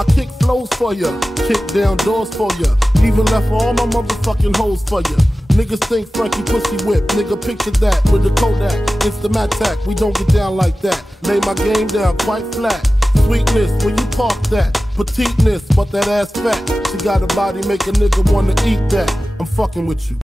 I kick flows for ya, kick down doors for ya. Even left all my motherfucking hoes for ya. Niggas think Frankie pussy whip, nigga picture that with the Kodak, Instamatic. We don't get down like that. Lay my game down quite flat. Sweetness, when you park that? Petiteness, but that ass fat. She got a body make a nigga wanna eat that. I'm fucking with you.